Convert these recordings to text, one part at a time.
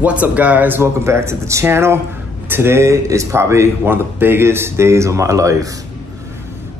What's up guys? Welcome back to the channel. Today is probably one of the biggest days of my life.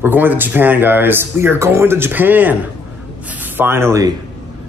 We're going to Japan guys. We are going to Japan. Finally.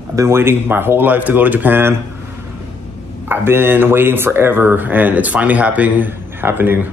I've been waiting my whole life to go to Japan. I've been waiting forever and it's finally happening. happening.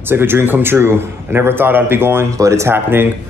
It's like a dream come true. I never thought I'd be going, but it's happening.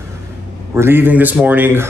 We're leaving this morning.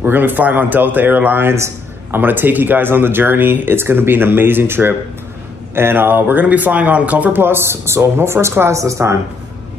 We're gonna be flying on Delta Airlines. I'm gonna take you guys on the journey. It's gonna be an amazing trip. And uh, we're gonna be flying on Comfort Plus, so no first class this time.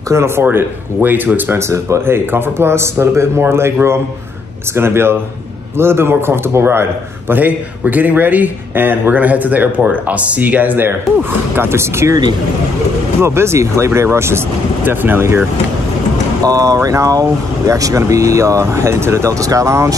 Couldn't afford it, way too expensive. But hey, Comfort Plus, a little bit more leg room. It's gonna be a little bit more comfortable ride. But hey, we're getting ready and we're gonna head to the airport. I'll see you guys there. Whew, got through security. A little busy. Labor Day rush is definitely here. Uh, right now, we're actually gonna be uh, heading to the Delta Sky Lounge.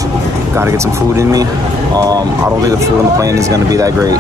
Gotta get some food in me. Um, I don't think the food on the plane is gonna be that great.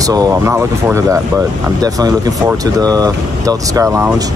So I'm not looking forward to that, but I'm definitely looking forward to the Delta Sky Lounge.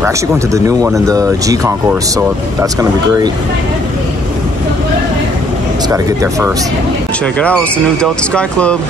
We're actually going to the new one in the G Concourse, so that's gonna be great. Just gotta get there first. Check it out, it's the new Delta Sky Club.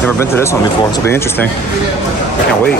Never been to this one before, so it'll be interesting. I can't wait.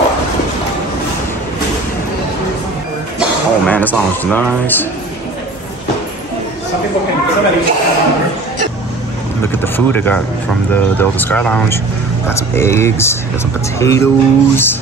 Oh man, this lounge is nice. Look at the food I got from the Delta Sky Lounge. Got some eggs, got some potatoes,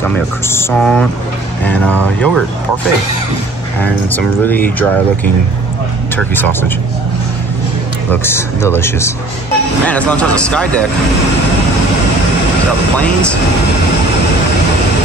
got me a croissant and a yogurt parfait, and some really dry looking turkey sausage. Looks delicious. Man, this lounge has the sky deck. Got the planes.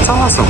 It's awesome.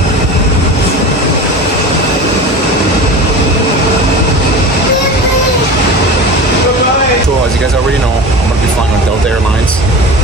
So as you guys already know, I'm gonna be flying on Delta Airlines.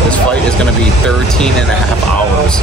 This flight is gonna be 13 and a half hours.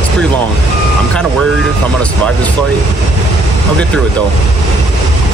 It's pretty long. I'm kind of worried if I'm gonna survive this flight. I'll get through it though.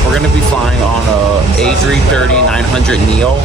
We're gonna be flying on a A330-900 Neo.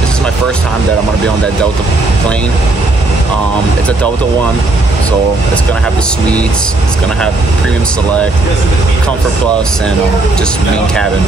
This is my first time that I'm gonna be on that Delta plane. Um, it's a Delta one, so it's gonna have the suites. It's gonna have premium select, comfort plus, and just main cabin.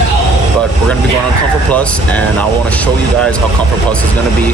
But we're gonna be going on comfort plus, and I want to show you guys how comfort plus is gonna be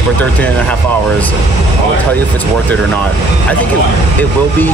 for 13 and a half hours. I will tell you if it's worth it or not. I think it, it will be,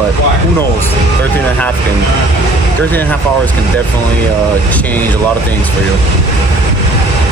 but who knows? 13 and a half can 13 and a half hours can definitely uh, change a lot of things for you.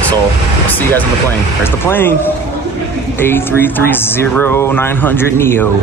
So I'll see you guys on the plane. There's the plane. A330-900 Neo.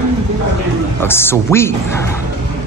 A sweet.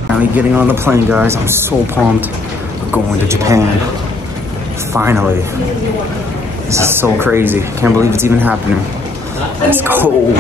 Finally getting on the plane, guys. I'm so pumped. We're going to Japan. Finally. This is so crazy. Can't believe it's even happening. Let's go.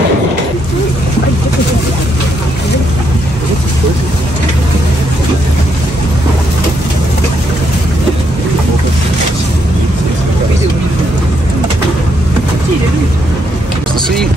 The seat.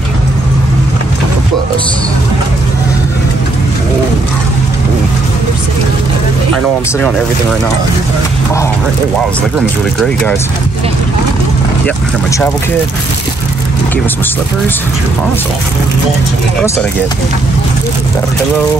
I know I'm sitting on everything right now. Oh, right. oh wow, this leg room is really great, guys. Yep, got my travel kit. Gave us some slippers. Awesome. What else did I get? Got a pillow.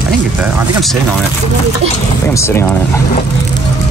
I didn't get that. I think I'm sitting on it. I think I'm sitting on it.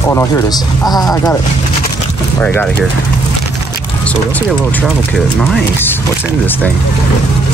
Oh no, here it is. Ah, I got it. All right, I got it here. So we also get a little travel kit. Nice. What's in this thing?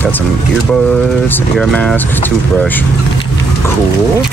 Got some earbuds, ear mask, toothbrush. Cool.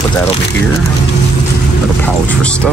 Put that over here. Little pouch for stuff.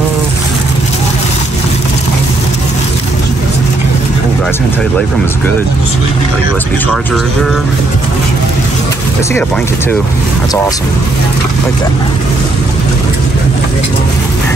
Oh, guys, I can tell you legroom is good. A USB charger right here. I guess you get a blanket too. That's awesome. I like that.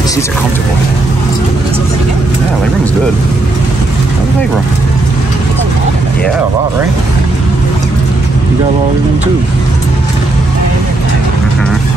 Seats are comfortable. Yeah, legroom is good. How's the legroom? Yeah, a lot, right? You got a lot of them too. Mm-hmm.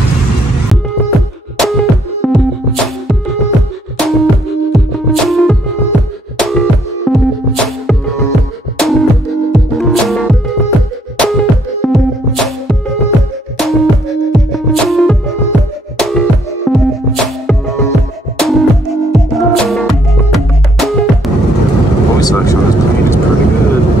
Voice selection on this plane is pretty good.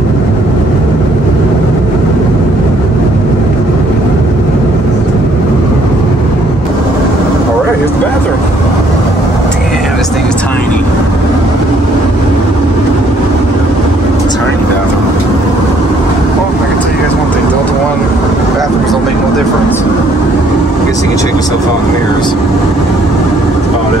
Fog mirrors. About it.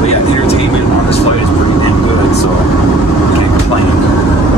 But yeah, the entertainment on this flight is pretty damn good, so I can't complain.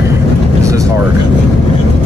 There. This is hard.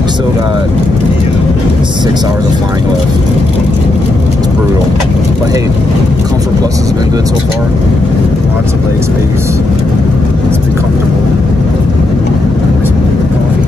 We still got six hours of flying left. It's brutal. But hey, Comfort Plus has been good so far. Lots of leg space. It's been comfortable. Some coffee.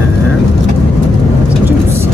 And some juice.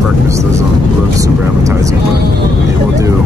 Breakfast doesn't look super appetizing, but it will do.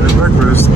Good breakfast.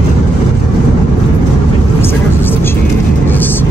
Looks like it's just the cheese.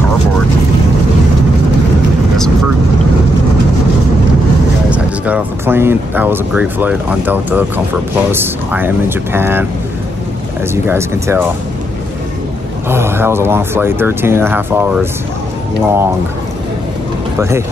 Cardboard. Got some fruit. Guys, I just got off the plane. That was a great flight on Delta Comfort Plus. I am in Japan, as you guys can tell. Oh, that was a long flight, 13 and a half hours long. But hey,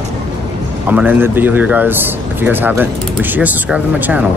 I'm gonna end the video here, guys. If you guys haven't, make sure you guys subscribe to my channel.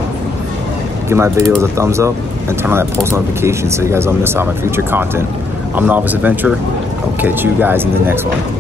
Give my videos a thumbs up and turn on that post notification so you guys don't miss out on my future content. I'm Novice Adventurer. I'll catch you guys in the next one.